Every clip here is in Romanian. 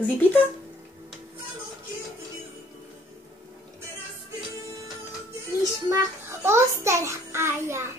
Zipită? Nishma Oster aia.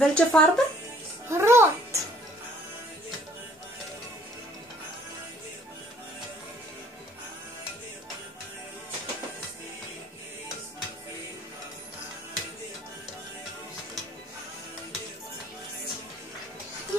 Welche Farbe? Rot.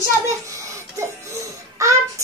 شب عبد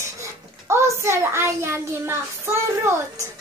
آسر ایالی مخفون رود